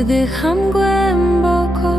Wdycham głęboko,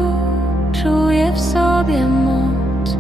czuję w sobie moc.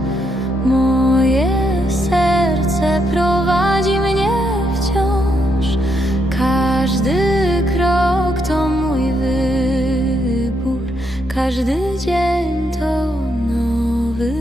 Moje serce prowadzi mnie wciąż. Każdy krok to mój wybór, każdy dzień to nowy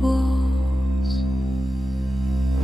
głos.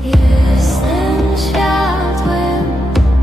Jestem światłem,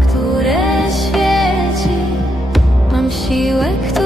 które świeci. Mam siłę, którą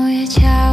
我也悄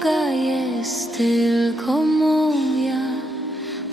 droga jest tylko moja.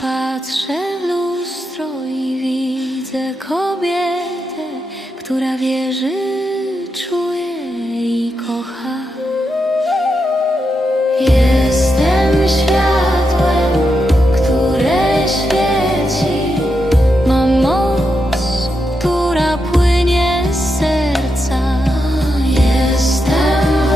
Patrzę w lustro i widzę kobietę, która wierzy.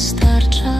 wystarcza.